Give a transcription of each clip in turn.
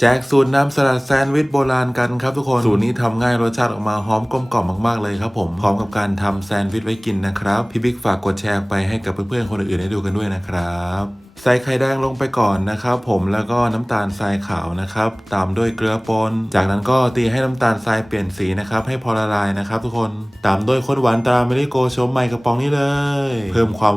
แจกสูตรน้ำสลัดแซนด์วิชโบราณกันครับทุกคนสูตรนี้ทำง่ายรสชาติออกมาหอมกลมกล่อมมากๆเลยครับผมพร้อมกับการทำแซนด์วิชไว้กินนะครับ พี่บิ๊กฝากกดแชร์ไปให้กับเพื่อนๆคนอื่นๆได้ดูกันด้วยนะครับ ใส่ไข่แดงลงไปก่อนนะครับผมแล้วก็น้ำตาลทรายขาวนะครับ ตามด้วยเกลือป่นจากนั้นก็ตีให้น้ำตาลทรายเปลี่ยนสีนะครับ ให้พอละลายนะครับ ทุกคนตามด้วยข้นหวานตราเมริโกชมใหม่กระป๋องนี้เลย เพิ่มความ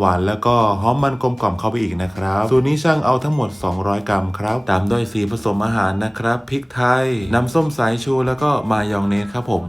หวานแล้วก็หอมมันกลมกล่อมเข้าไปอีกนะครับสูตรนี้ช่างเอาทั้งหมด 200 กรัมครับ ตามด้วยสีผสมอาหารนะครับพริกไทยน้ำส้มสายชูแล้วก็มายองเนสครับผม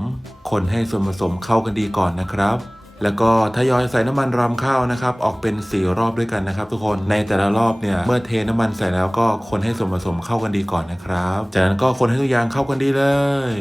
คนให้ส่วนผสมเข้ากันดีก่อนนะครับ แล้วก็ทยอยใส่น้ำมันรำข้าวนะครับออกเป็นสี่รอบด้วยกันนะครับ ทุกคนในแต่ละรอบเนี่ยเมื่อเทน้ำมันใส่แล้วก็คนให้ส่วนผสมเข้ากันดีก่อนนะครับ จากนั้นก็คนให้ทุกอย่างเข้ากันดีเลย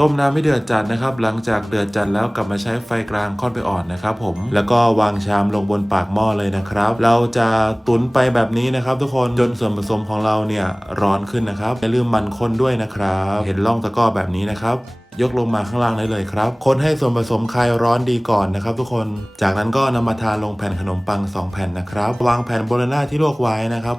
ต้มน้ำไม่เดือดจัดนะครับ หลังจากเดือดจัดแล้วกลับมาใช้ไฟกลางค่อนไปอ่อนนะครับ ผมแล้วก็วางชามลงบนปากหม้อเลยนะครับ เราจะตุนไปแบบนี้นะครับ ทุกคนจนส่วนผสมของเราเนี่ยร้อนขึ้นนะครับอย่าลืมมันคนด้วยนะครับ เห็นร่องตะก้อแบบนี้นะครับ ยกลงมาข้างล่างได้เลยครับ คนให้ส่วนผสมคลายร้อนดีก่อนนะครับ ทุกคน จากนั้นก็นำมาทาลงแผ่นขนมปัง 2 แผ่นนะครับ วางแผ่นโบโลน่าที่ลวกไว้นะครับ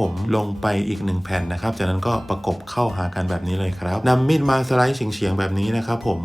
ผมลงไปอีก 1 แผ่นนะครับ จากนั้นก็ประกบเข้าหากันแบบนี้เลยครับนำมีดมาสไลด์เฉียงๆแบบนี้นะครับ ผม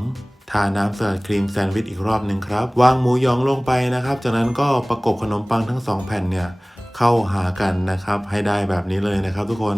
ทาน้ำสลัดครีมแซนด์วิชอีกรอบหนึ่งครับ วางหมูยองลงไปนะครับ จากนั้นก็ประกบขนมปังทั้งสองแผ่นเนี่ยเข้าหากันนะครับ ให้ได้แบบนี้เลยนะครับ ทุกคน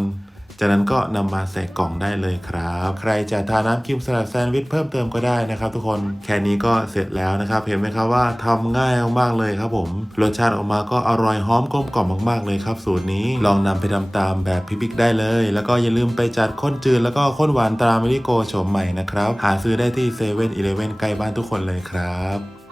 จากนั้นก็นำมาใส่กล่องได้เลยครับ ใครจะทาน้ำครีมสลัดแซนด์วิชเพิ่มเติมก็ได้นะครับ ทุกคนแค่นี้ก็เสร็จแล้วนะครับ เห็นไหมครับว่าทำง่ายมากๆเลยครับผมรสชาติออกมาก็อร่อยหอมกลมกล่อมมากๆเลยครับ สูตรนี้ลองนำไปทำตามแบบพี่บิ๊กได้เลย แล้วก็อย่าลืมไปจัดข้นจืดแล้วก็ข้นหวานตราเมริโกโฉมใหม่นะครับหาซื้อได้ที่เซเว่นอีเลฟเว่นใกล้บ้านทุกคนเลยครับ